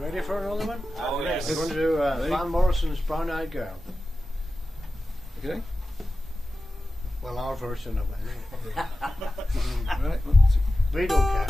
Ready for another one? Oh, yes. We're going to do uh, Van Morrison's Brown Eyed Girl. Okay. Well, our version of it. right. We don't care.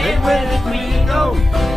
Where went, we know.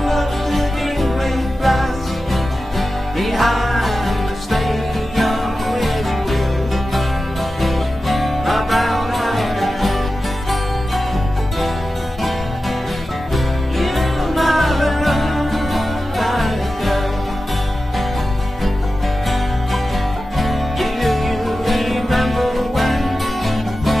Of living with glass behind.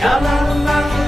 la la la.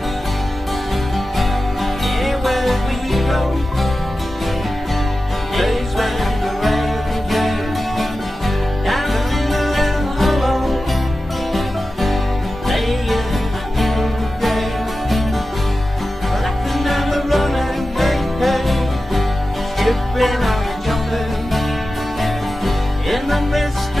gonna miss you.